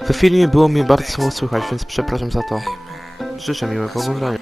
W filmie było mnie bardzo słabo słychać, więc przepraszam za to. Życzę miłego oglądania.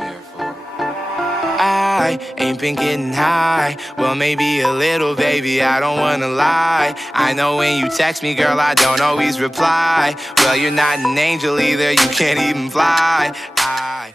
I ain't been getting high. Well, maybe a little, baby, I don't wanna lie. I know when you text me, girl, I don't always reply. Well, you're not an angel either, you can't even fly. I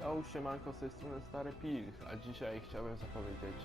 Yo, siemanko, z tej strony Stary Pilch, a dzisiaj chciałbym zapowiedzieć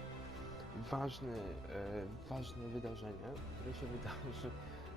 ważny, e, ważne wydarzenie, które się wydarzy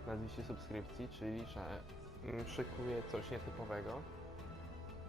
na 200 subskrypcji, czyli że mm, szykuję coś nietypowego,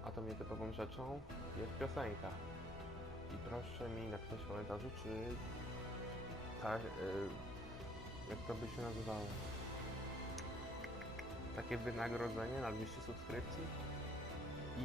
a tą nietypową rzeczą jest piosenka. I proszę mi napisać w komentarzu, czy tak, jak to by się nazywało, takie wynagrodzenie na 200 subskrypcji?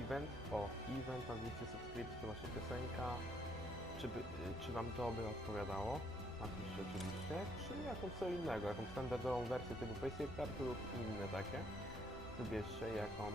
Event, o, event na 200 subskrypcji to właśnie piosenka, czy, czy Wam to by odpowiadało? Napiszcie oczywiście, czy jakąś co innego, jakąś standardową wersję typu Basic Card lub inne takie. Wybierzcie jaką, y,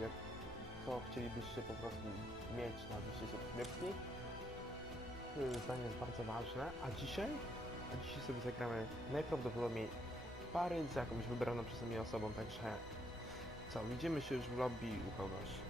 jak, co chcielibyście po prostu mieć na 200 subskrypcji. Y, Zdanie jest bardzo ważne, a dzisiaj, a dzisiaj sobie zagramy najprawdopodobniej pary z jakąś wybraną przeze mnie osobą, także co, widzimy się już w lobby u kogoś.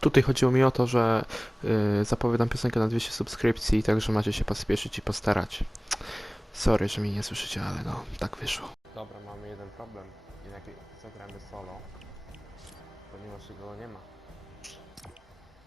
Tutaj chodziło mi o to, że yy, zapowiadam piosenkę na 200 subskrypcji, także macie się pospieszyć i postarać. Sorry, że mnie nie słyszycie, ale no, tak wyszło. Dobra, mamy jeden problem. Jednak zagramy solo, ponieważ go nie ma.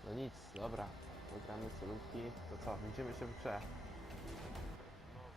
No nic, dobra, zagramy solówki, to co, widzimy się w grze.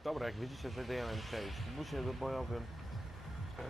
Dobra, jak widzicie, znajdujemy się już w busie dobojowym. Ech,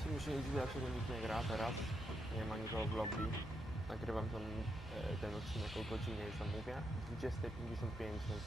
W sumie się nie dziwię, dlaczego nikt nie gra teraz. Nie ma nikogo w lobby. Nagrywam ten, e, ten odcinek o godzinie i zamówię. 20.55, więc...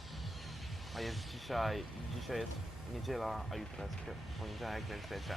A jest dzisiaj... Dzisiaj jest niedziela, a jutro jest poniedziałek, więc wiecie.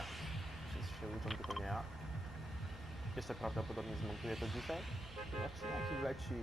Wszyscy się uczą, tylko nie ja. Jeszcze prawdopodobnie zmontuję to dzisiaj. Odcinek leci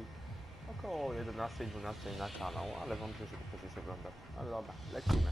około 11-12 na kanał, ale wątpię, żeby ktoś już oglądał. Ale dobra, lecimy.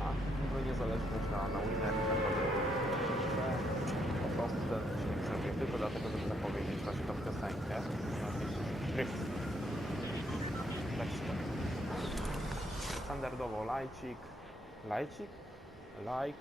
A niby niezależność na, na winner i tak dalej. Że po prostu ten odcinek zrobię tylko dlatego, żeby zapowiedzieć właśnie tą piosenkę na 200 subskrypcji. Lecimy. Standardowo lajcik, lajcik, like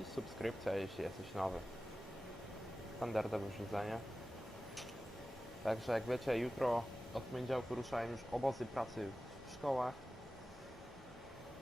i subskrypcja, jeśli jesteś nowy. Standardowe rzucenie. Także jak wiecie, jutro od poniedziałku ruszają już obozy pracy w szkołach.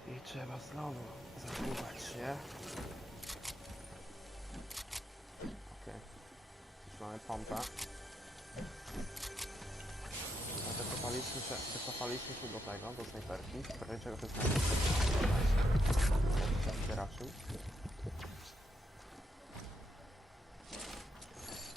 I trzeba znowu zapływać, nie? Mamy pompę. A zakopaliśmy się, zakopaliśmy się do tego, do snajperki. W razie czego to jest najlepsze. raczył.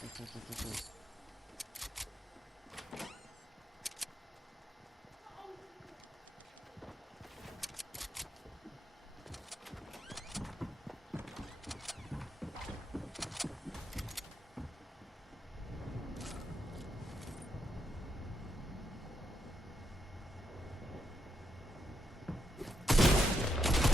Tu, tu, tu,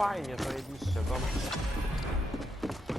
fajnie, zajebiście, dobra.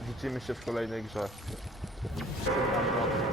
Widzimy się w kolejnej grze. Na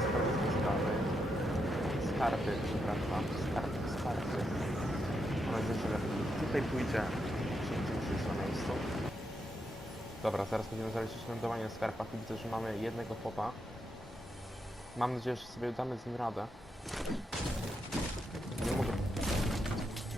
sprawiedliwe sprawy. Skarby, przepraszam. Skarby, skarby. Mam nadzieję, że tutaj pójdzie. Przyjdziemy się już na miejscu. Dobra, zaraz będziemy zaliczyć lądowanie w skarbach. Widzę, że mamy jednego chłopa. Mam nadzieję, że sobie damy z nim radę. Nie mogę...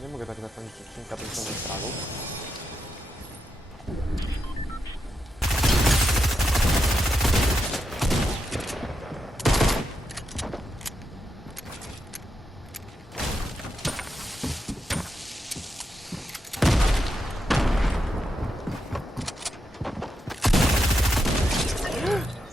Nie mogę tak zakończyć odcinka bez stragów.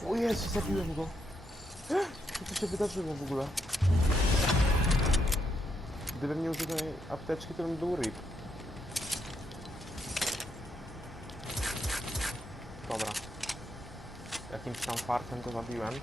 O Jezu, zabiłem go. Co tu się wydarzyło w ogóle? Gdybym nie użył tej apteczki, to bym był RIP. Dobra. Jakimś tam fartem to zabiłem.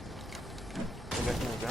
Tak jak mówię.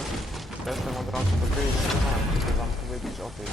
Jestem od razu do gry i nagrywałem, żeby wam powiedzieć o tej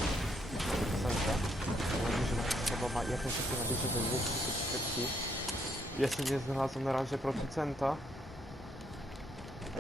piosence. Mam nadzieję, że wam się podoba. Jak najszybciej nabierze do 200 subskrypcji. Jeszcze nie znalazłem na razie producenta.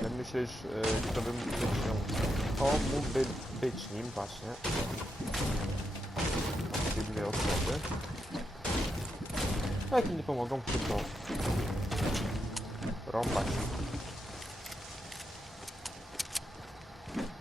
Ale myślę, że yy, to bym musiał To mógłby być nim właśnie. Takie dwie osoby. No jak mi nie pomogą, to rąbać.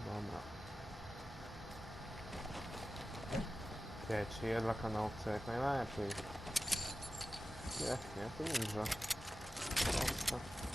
Dobra. Wiecie, ja dla kanału chcę jak najlepiej. Nie, nie, to ninja. Proste.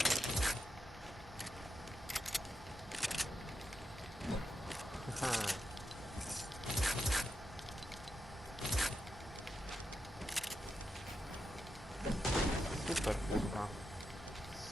Super kurwa.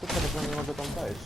Super, że nie mogę tam wejść.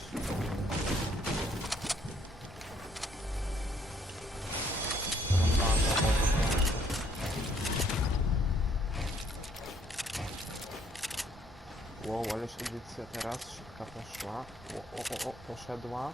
Wow, ależ edycja teraz szybka poszła. O, o, o, o, poszedła.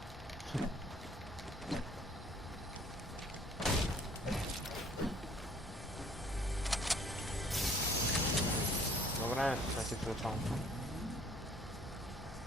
Jakieś leczonko.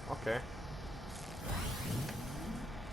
Okej.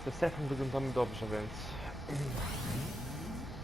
Ze strefem wyglądamy dobrze, więc...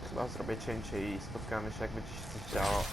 Chyba zrobię cięcie i spotkamy się jakby ci się coś działo.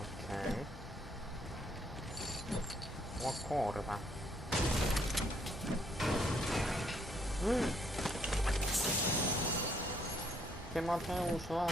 Okej. O kurwa. Mateusz, o.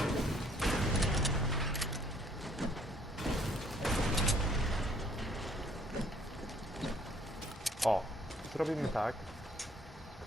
O, zrobimy tak.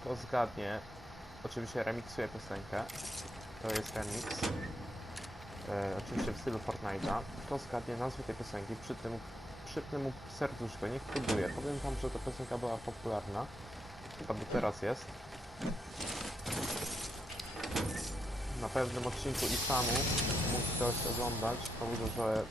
Kto zgadnie, oczywiście remiksuję piosenkę. To jest remix. E, oczywiście w stylu Fortnite'a. Kto zgadnie nazwę tej piosenki, przy tym mu serduszko, niech próbuje. Powiem wam, że ta piosenka była popularna. Chyba do teraz jest. Na pewnym odcinku i samu mógł ktoś oglądać, powiedział, że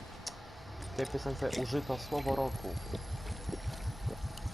w tej piosence użyto słowo roku.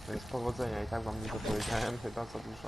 Więc powodzenia i tak wam nie dopowiedziałem chyba za dużo.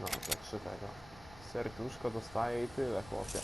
No, także tego. Serduszko dostaje i tyle, chłopie.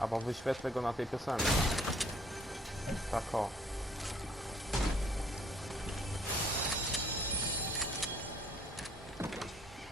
Albo wyświetlę go na tej piosence. Tak o.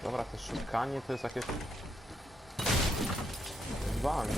Dobra, to szukanie to jest jakieś... Wyzwanie.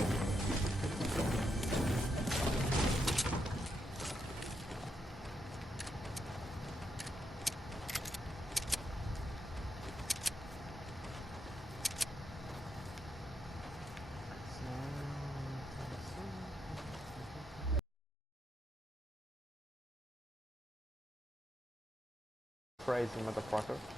Crazy motherfucker.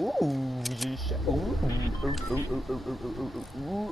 Uuu, widzieliście? Uuu, uuu, uuu, uuu, uuu, uuu, uuu.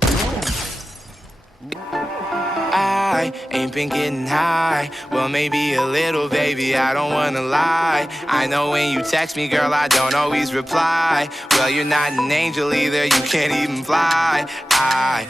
I ain't been getting high. Well, maybe a little, baby, I don't wanna lie. I know when you text me, girl, I don't always reply. Well, you're not an angel either, you can't even fly. I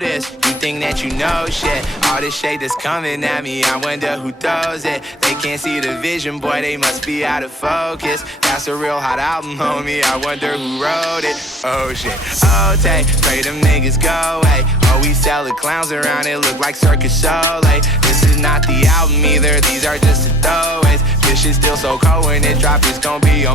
this, you think that you know shit. All this shade that's coming at me, I wonder who throws it. They can't see the vision, boy, they must be out of focus. That's a real hot album, homie, I wonder who wrote it. Oh shit, oh, take, pray them niggas go away. Oh, we sell the clowns around it, look like Circus show. Like, This is not the album either, these are just the throwaways. This still so cold when it drop, it's gonna be a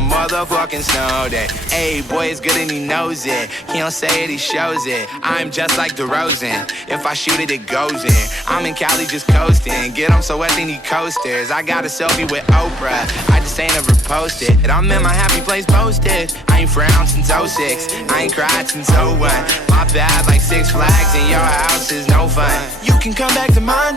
motherfucking snow day. Hey, boy, it's good and he knows it. He don't say it, he shows it. I'm just like DeRozan. If I shoot it, it goes in. I'm in Cali just coasting. Get 'em so wet, they need coasters. I got a selfie with Oprah. I just ain't ever posted. And I'm in my happy place posted. I ain't frowned since 06. I ain't cried since 01. My bad, like Six Flags in your house is no fun. You can come back to mine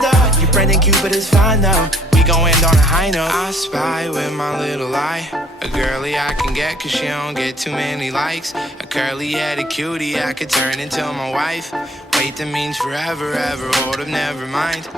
though. Your friend and Cupid is fine though. End on a high note. I spy with my little eye. A girly I can get cause she don't get too many likes. A curly headed cutie I could turn into my wife. Wait, that means forever, ever. Hold up, never mind.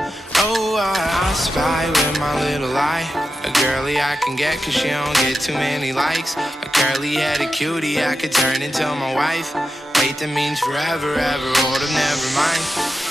Oh, I, I spy with my little eye. A girly I can get cause she don't get too many likes. A curly headed cutie I could turn into my wife. Wait, that means forever, ever. Hold up, never mind.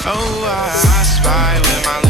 Oh, I, I spy with my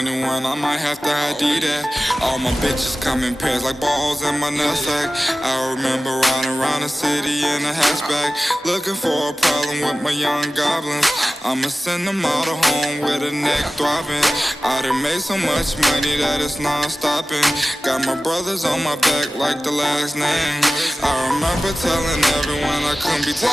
21, I might have to ID that. All my bitches come in pairs like balls in my nutsack. I remember riding around the city in a hatchback, looking for a problem with my young goblins. I'ma send them all to home with a neck throbbing. I done made so much money that it's non-stopping. Got my brothers on my back like the last name. I remember telling everyone I couldn't be tamed.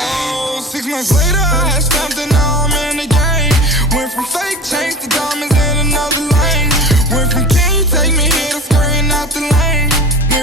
Whoa, six months later I had and now I'm in the game. Went from fake chains to diamonds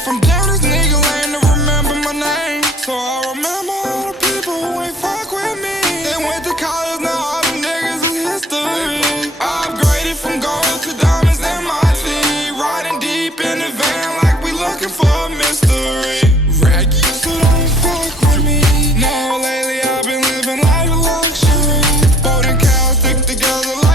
if I'm down, this nigga ain't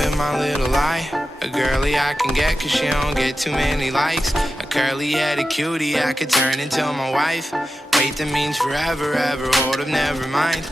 with my little eye. A girly I can get cause she don't get too many likes. A curly headed cutie I could turn into my wife. Wait, that means forever, ever. Hold up, never mind.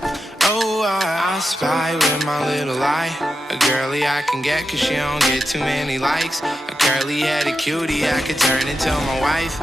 Oh, I, I spy with my little eye. A girly I can get cause she don't get too many likes. A curly headed cutie I could turn into my wife.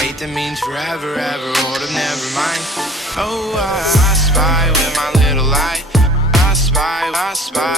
Wait, that means forever, ever. Hold up, never mind. Oh, I, I spy with my little eye. I spy, I spy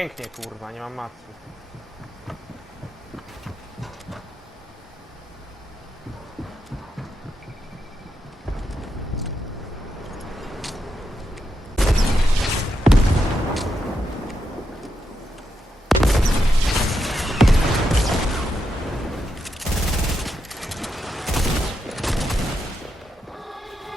Pięknie kurwa, nie mam matsu.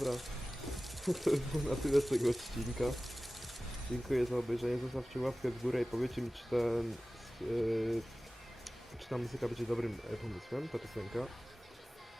Dobra. To już było na tyle z tego odcinka. Dziękuję za obejrzenie. Zostawcie łapkę w górę i powiedzcie mi, czy ten... Yy, czy ta muzyka będzie dobrym e, pomysłem, ta piosenka.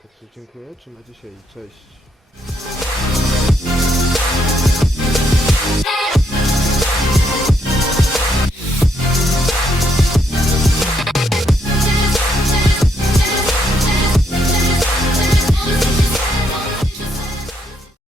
Także dziękuję, trzymajcie się i cześć.